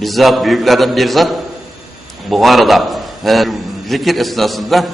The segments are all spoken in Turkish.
bizzat büyüklerden bir zat bu arada e, zikir esnasında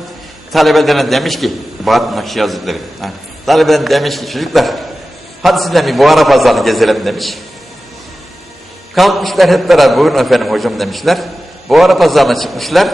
talebelerine demiş ki Bahattin Nakşi Hazretleri ha, talebelerine demiş ki çocuklar hadi sizinle bir Buhara pazarını gezelim demiş. Kalkmışlar hep beraber buyurun efendim hocam demişler. Buhara pazarına çıkmışlar.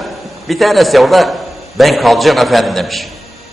Bir tanesi orada ben kalacağım efendim demiş.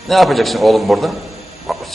Ne yapacaksın oğlum burada?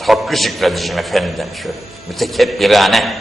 Hakkı zikredeceğim efendim demiş öyle. Mütekebbirane.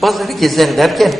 Pazarı gezer derken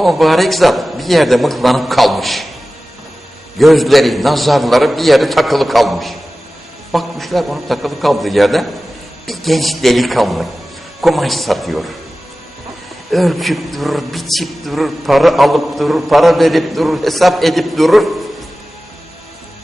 o mübarek zat bir yerde mıhlanıp kalmış. Gözleri, nazarları bir yere takılı kalmış. Bakmışlar onun takılı kaldığı yerde bir genç delikanlı kumaş satıyor. Ölçüp durur, biçip durur, para alıp durur, para verip durur, hesap edip durur.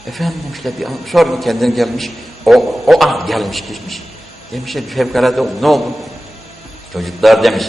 Efendim demişler bir an sonra kendine gelmiş. O, o an gelmiş geçmiş. Demişler bir fevkalade oldu. Ne oldu? Çocuklar demiş.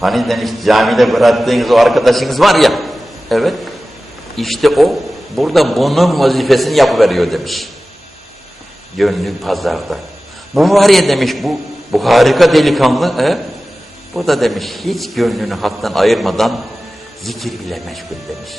Hani demiş camide bıraktığınız o arkadaşınız var ya. Evet. İşte o burada bunun vazifesini yapıveriyor demiş. Gönlü pazarda. Bu var ya demiş bu bu harika delikanlı. He? Bu da demiş hiç gönlünü haktan ayırmadan zikir ile meşgul demiş.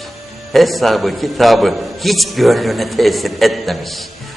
Hesabı kitabı hiç gönlüne tesir etmemiş.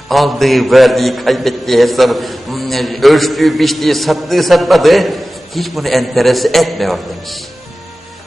Aldığı, verdiği, kaybettiği hesabı, hmm, ölçtüğü, biçtiği, sattığı, satmadığı hiç bunu enterese etmiyor demiş.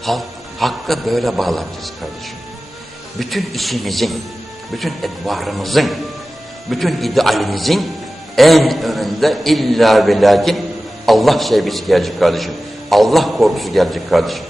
Halk, hakka böyle bağlanacağız kardeşim. Bütün işimizin, bütün edvarımızın, bütün idealimizin en önünde illa ve lakin Allah sevgisi gelecek kardeşim. Allah korkusu gelecek kardeşim.